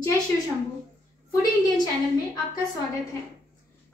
जय Shiv Shambhu. Foodie Indian channel में आपका स्वागत है।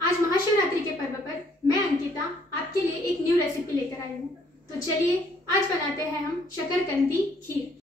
आज महाशिवरात्रि के पर्व पर मैं अंकिता आपके लिए एक न्यू रेसिपी लेकर आई हूँ। तो चलिए, आज बनाते हैं हम शकरकंदी खीर।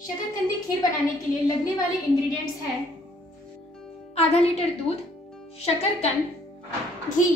शकरकंदी खीर बनाने के लिए लगने वाले इंग्रेडिएंट्स हैं आधा लीटर दूध शकरकंद घी,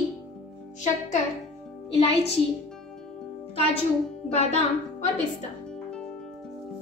शक्कर, इलायची काजू, बादाम और पिस्ता।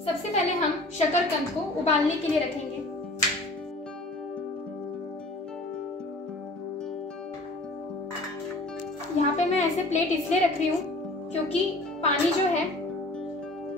सबसे पहले हम शकरकंद को उबालने के लिए रखेंगे। यहाँ पे मैं ऐसे प्लेट इसलिए रख रही हूँ क्योंकि पानी जो है,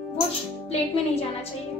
वो प्लेट में नहीं जाना चाहिए।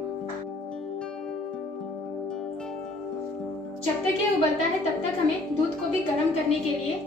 जब तक ये उबलता है, तब तक हमें दूध को भी गर्म करने के लिए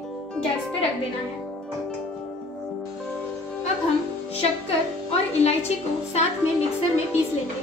गैस पे रख देना है। शक्कर और इलायची को साथ में मिक्सर में पीस लेंगे।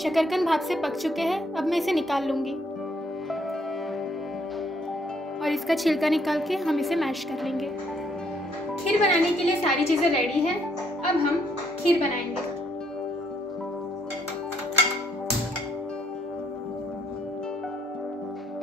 शकरकंद भाप से पक चुके हैं, अब मैं इसे निकाल लूँगी। और इसका छिलका निकाल के हम इसे मैश कर लेंगे। खीर बनाने के लिए सारी चीज़ें रेडी है। अब हम खीर बनाएँगे।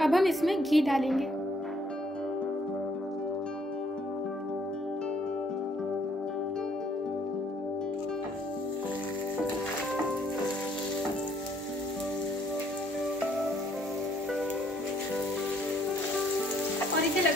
अब हम इसमें घी डालेंगे।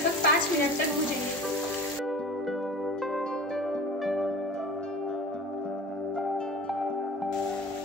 लगभग पाँच मिनट तक भूजेंगे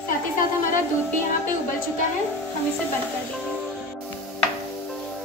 साथ ही साथ हमारा दूध भी यहाँ पे उबल चुका है, हम इसे बंद कर देंगे।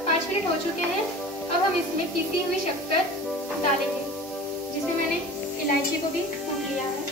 पाँच मिनट हो चुके हैं, अब हम इसमें पीसी हुई शक्कर डालेंगे, जिसे मैंने इलायची को भी कूट लिया है।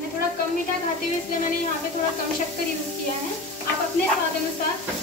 मैं थोड़ा कम मीठा खाती हूँ, इसलिए मैंने यहाँ पे थोड़ा कम शक्कर यूज़ किया है। आप अपने स्वाद अनुसार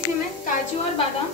इसमें मैं काजू और बादाम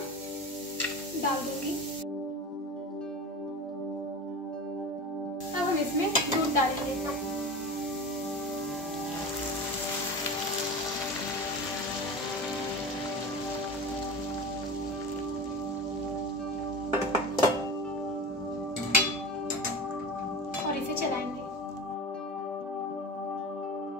डाल दूँगी। अब हम इसमें दूध डालेंगे। और इसे चलाएँगे।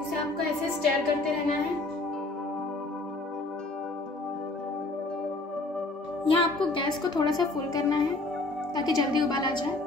इसे आपको ऐसे स्टेयर करते रहना है। यहाँ आपको गैस को थोड़ा सा फुल करना है, ताकि जल्दी उबाल आ जाए।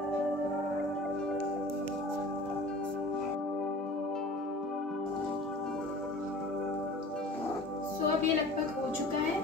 सो अब ये लगभग हो चुका है।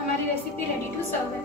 हमारी रेसिपी रेडी टू सर्व है।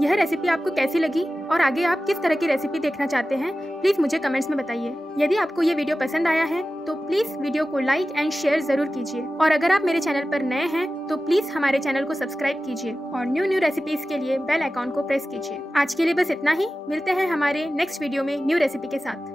यह रेसिपी आपको कैसी लगी और आगे आप किस तरह की रेसिपी देखना चाहते हैं प्लीज़ मुझे कमेंट्स में बताइए। यदि आपको ये वीडियो पसंद आया है तो प्लीज़ वीडियो को लाइक एंड शेयर ज़रूर कीजिए। और अगर आप मेरे चैनल पर नए हैं तो प्लीज़ हमारे चैनल को सब्सक्राइब कीजिए और न्यू न्यू रेसिपीज़ के लिए बेल आइकॉन को प्रेस कीजिए। आज के लिए बस इतना ही। मिलते हैं हमारे नेक्स्ट वीडियो में न्यू रेसिपी के साथ।